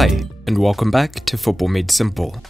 Hi, and welcome back to Football Made Simple.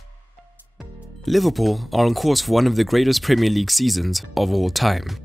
Liverpool are on course for one of the greatest Premier League seasons of all time.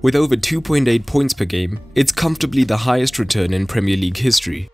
With over 2.8 points per game, it's comfortably the highest return in Premier League history.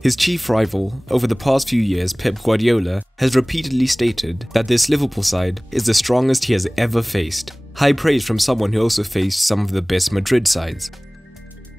His chief rival over the past few years, Pep Guardiola, has repeatedly stated that this Liverpool side is the strongest he has ever faced. High praise from someone who also faced some of the best Madrid sides.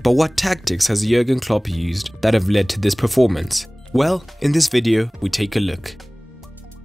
But what tactics has Jurgen Klopp used that have led to this performance? Well, in this video, we take a look.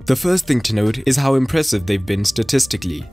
The first thing to note is how impressive they've been statistically.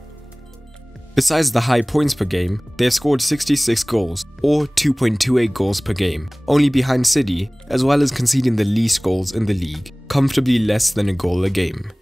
Besides the high points per game, they have scored 66 goals, or 2.28 goals per game, only behind City, as well as conceding the least goals in the league, comfortably less than a goal a game.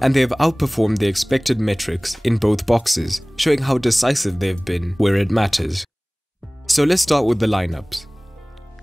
And they have outperformed the expected metrics in both boxes, showing how decisive they have been where it matters. So let's start with the lineups.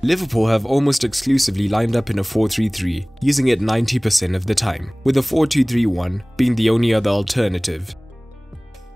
Liverpool have almost exclusively lined up in a 4-3-3, using it 90% of the time, with a 4-2-3-1 being the only other alternative.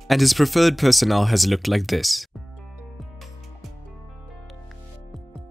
And his preferred personnel has looked like this.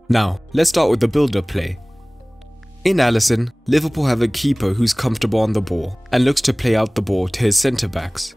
Now, let's start with the build-up play. In Alisson, Liverpool have a keeper who's comfortable on the ball and looks to play out the ball to his centre-backs,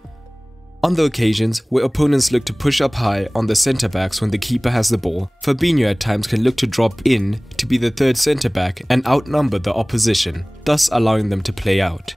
on the occasions where opponents look to push up high on the centre backs when the keeper has the ball, Fabinho at times can look to drop in to be the third centre back and outnumber the opposition, thus allowing them to play out.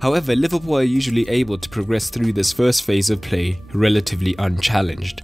However, Liverpool are usually able to progress through this first phase of play relatively unchallenged.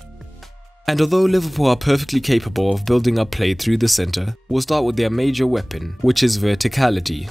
And although Liverpool are perfectly capable of building up play through the centre, we'll start with their major weapon, which is verticality.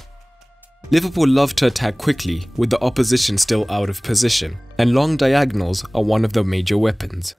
Liverpool love to attack quickly with the opposition still out of position, and long diagonals are one of their major weapons.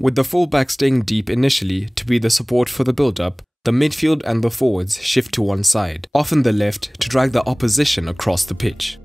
With the fullback staying deep initially to be the support for the build-up, the midfield and the forwards shift to one side, often the left to drag the opposition across the pitch.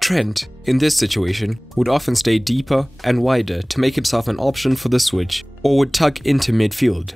Trent, in this situation, would often stay deeper and wider to make himself an option for the switch, or would tuck into midfield.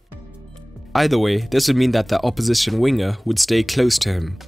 Either way, this would mean that the opposition winger would stay close to him,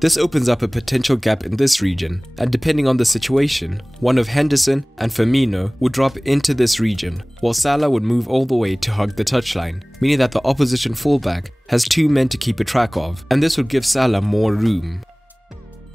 this opens up a potential gap in this region, and depending on the situation, one of Henderson and Firmino would drop into this region, while Salah would move all the way to hug the touchline, meaning that the opposition fullback has two men to keep a track of, and this would give Salah more room.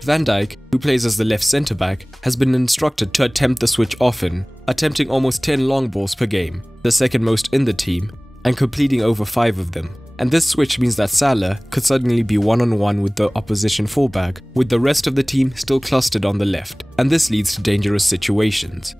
Van Dijk, who plays as the left centre back, has been instructed to attempt the switch often, attempting almost 10 long balls per game, the second most in the team, and completing over 5 of them and this switch means that Salah could suddenly be one-on-one -on -one with the opposition fullback, with the rest of the team still clustered on the left, and this leads to dangerous situations.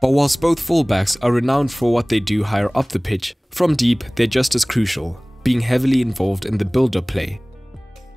But whilst both fullbacks are renowned for what they do higher up the pitch, from deep they're just as crucial, being heavily involved in the build-up play.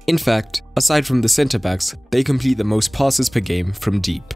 In fact, aside from the centre backs, they complete the most passes per game from deep.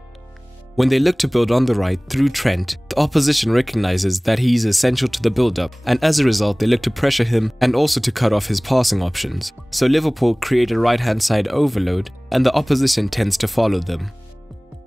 When they look to build on the right through Trent, the opposition recognizes that he is essential to the build-up, and as a result they look to pressure him and also to cut off his passing options. So Liverpool create a right-hand side overload, and the opposition tends to follow them.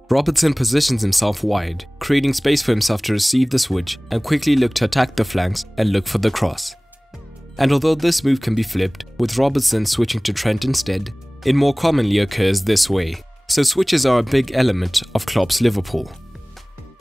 Robertson positions himself wide, creating space for himself to receive the switch and quickly look to attack the flanks and look for the cross. And although this move can be flipped, with Robertson switching to Trent instead, it more commonly occurs this way so switches are a big element of Klopp's Liverpool.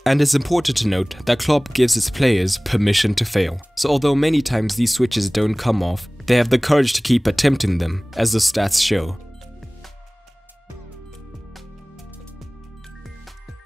And it's important to note that Klopp gives his players permission to fail, so although many times these switches don't come off, they have the courage to keep attempting them, as the stats show.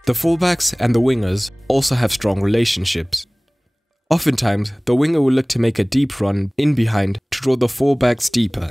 The fullbacks and the wingers also have strong relationships. Oftentimes, the winger will look to make a deep run in behind to draw the fullbacks deeper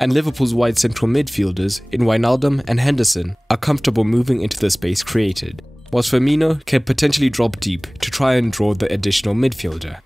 and Liverpool's wide central midfielders in Wijnaldum and Henderson are comfortable moving into the space created, whilst Firmino can potentially drop deep to try and draw the additional midfielder.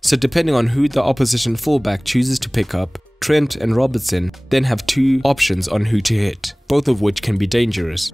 So depending on who the opposition fullback chooses to pick up, Trent and Robertson then have two options on who to hit, both of which can be dangerous.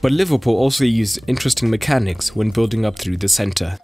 But Liverpool also use interesting mechanics when building up through the centre.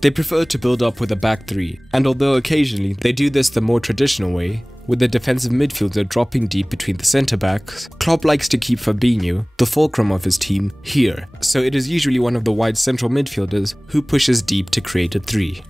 They prefer to build up with a back three, and although occasionally they do this the more traditional way, with the defensive midfielder dropping deep between the centre backs, Klopp likes to keep Fabinho, the fulcrum of his team, here, so it is usually one of the wide central midfielders who pushes deep to create a 3.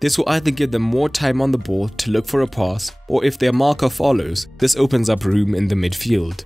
This will either give them more time on the ball to look for a pass, or if their marker follows, this opens up room in the midfield.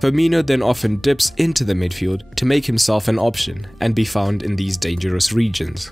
Firmino then often dips into the midfield to make himself an option and be found in these dangerous regions.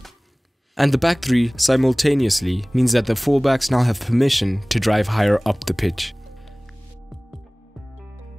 And the back three simultaneously means that the fullbacks now have permission to drive higher up the pitch.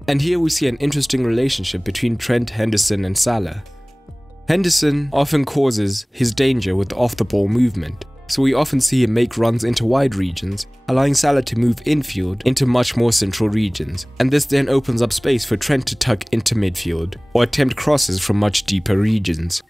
And here we see an interesting relationship between Trent, Henderson and Salah. Henderson often causes his danger with off-the-ball movement, so we often see him make runs into wide regions, allowing Salah to move infield into much more central regions, and this then opens up space for Trent to tuck into midfield, or attempt crosses from much deeper regions.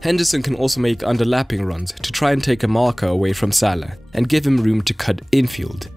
Henderson can also make underlapping runs to try and take a marker away from Salah, and give him room to cut infield.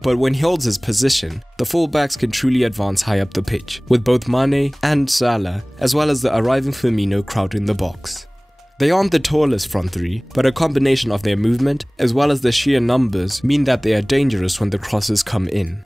But when he holds his position, the fullbacks can truly advance high up the pitch, with both Mane and Salah, as well as the arriving Firmino crowding the box. They aren't the tallest front three, but a combination of their movement as well as their sheer numbers mean that they are dangerous when the crosses come in.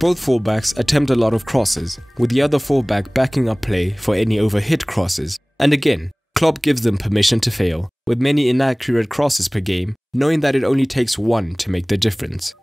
Both fullbacks attempt a lot of crosses, with the other fullback backing up play for any overhit crosses, and again, Klopp gives them permission to fail, with many inaccurate crosses per game, knowing that it only takes one to make the difference.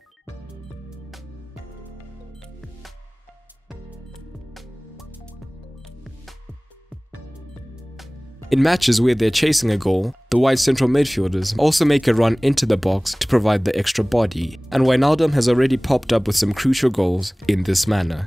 In matches where they're chasing a goal, the wide central midfielders also make a run into the box to provide the extra body, and Wijnaldum has already popped up with some crucial goals in this manner.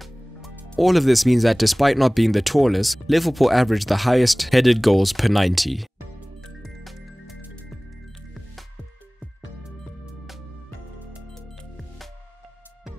All of this means that despite not being the tallest, Liverpool averaged the highest headed goals per 90.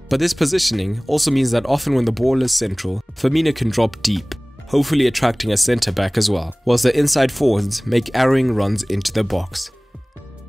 But this positioning also means that often when the ball is central, Firmino can drop deep, hopefully attracting a centre back as well, whilst the inside forwards make arrowing runs into the box.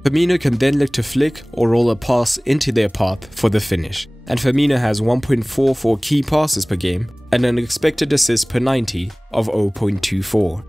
Firmino can then look to flick or roll a pass into their path for the finish, and Firmino has 1.44 key passes per game and an expected assist per 90 of 0.24.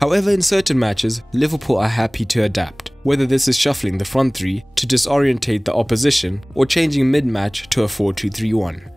However, in certain matches, Liverpool are happy to adapt, whether this is shuffling the front three to disorientate the opposition or changing mid-match to a 4-2-3-1.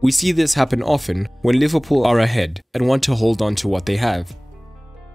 We see this happen often when Liverpool are ahead and want to hold on to what they have.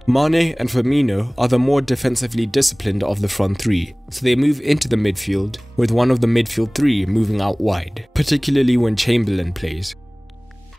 Mane and Firmino are the more defensively disciplined of the front three, so they move into the midfield, with one of the midfield three moving out wide, particularly when Chamberlain plays.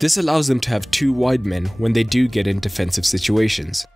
This allows them to have two wide men when they do get in defensive situations.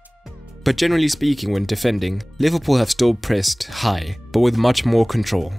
But generally speaking when defending, Liverpool have still pressed high, but with much more control.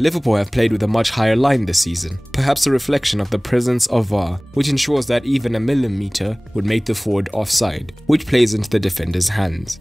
Liverpool have played with a much higher line this season, perhaps a reflection of the presence of VAR, which ensures that even a millimeter would make the forward offside, which plays into the defender's hands.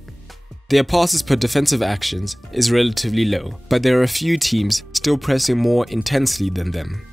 Their passes per defensive actions is relatively low, but there are a few teams still pressing more intensely than them.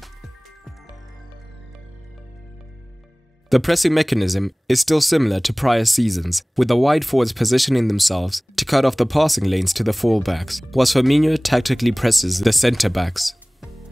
The pressing mechanism is still similar to prior seasons, with the wide forwards positioning themselves to cut off the passing lanes to the fullbacks, whilst Firmino tactically presses the centre backs.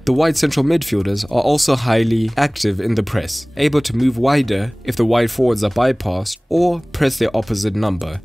The wide central midfielders are also highly active in the press, able to move wider if the wide forwards are bypassed or press their opposite number.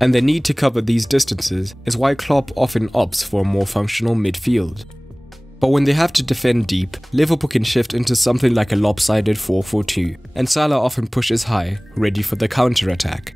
And the need to cover these distances is why Klopp often opts for a more functional midfield. But when they have to defend deep, Liverpool can shift into something like a lopsided 4-4-2, and Salah often pushes high, ready for the counter-attack.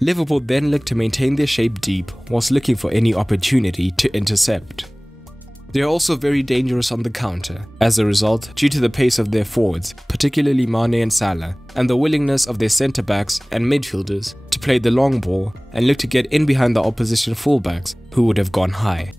Liverpool then look to maintain their shape deep whilst looking for any opportunity to intercept. They are also very dangerous on the counter, as a result due to the pace of their forwards, particularly Mane and Salah, and the willingness of their centre backs and midfielders to play the long ball and look to get in behind the opposition fullbacks who would have gone high.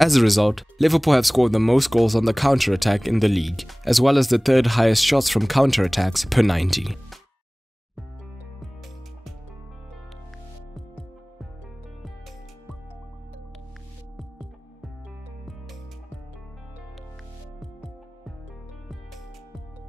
As a result, Liverpool have scored the most goals on the counter-attack in the league, as well as the third highest shots from counter-attacks per 90.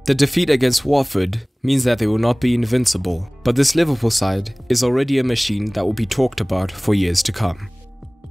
The defeat against Watford means that they will not be invincible, but this Liverpool side is already a machine that will be talked about for years to come.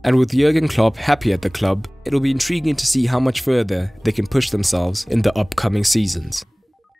And with Jurgen Klopp happy at the club, it'll be intriguing to see how much further they can push themselves in the upcoming seasons.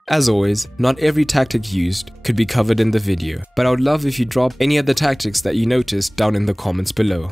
As always, not every tactic used could be covered in the video, but I would love if you drop any of the tactics that you noticed down in the comments below.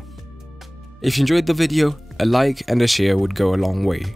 If you enjoyed the video, a like and a share would go a long way.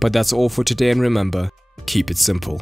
But that's all for today and remember, keep it simple.